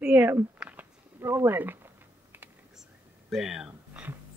Bam. Rolling. Bam.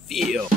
Feel.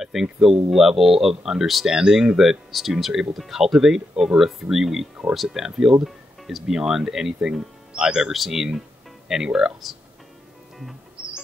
I think the level of understanding that students are able to cultivate over a three week course at Bamfield is beyond anything I've ever seen anywhere else.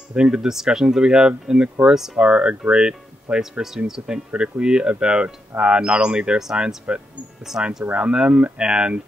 I think the discussions that we have in the course are a great place for students to think critically about uh, not only their science but the science around them and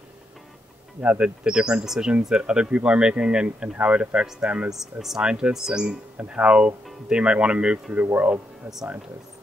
yeah the, the different decisions that other people are making and, and how it affects them as, as scientists and, and how they might want to move through the world as scientists.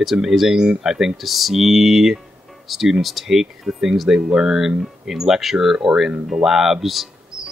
It's amazing, I think, to see students take the things they learn in lecture or in the labs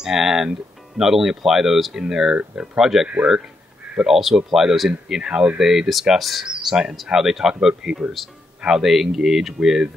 and not only apply those in their, their project work, but also apply those in, in how they discuss science, how they talk about papers, how they engage with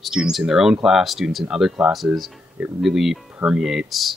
students in their own class, students in other classes. It really permeates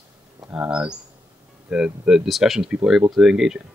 uh, the, the discussions people are able to engage in.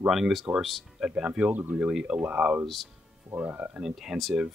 Running this course at Bamfield really allows for a, an intensive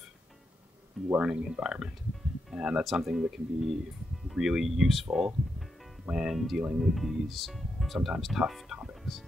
learning environment. And that's something that can be really useful when dealing with these sometimes tough topics.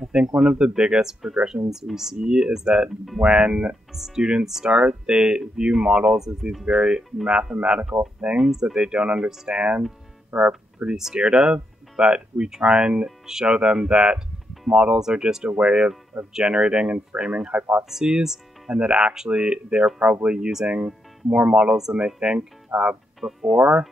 I think one of the biggest progressions we see is that when students start, they view models as these very mathematical things that they don't understand or are pretty scared of. But we try and show them that models are just a way of, of generating and framing hypotheses, and that actually they're probably using more models than they think uh, before,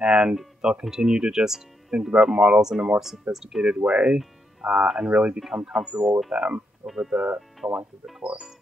and they'll continue to just think about models in a more sophisticated way uh, and really become comfortable with them over the, the length of the course.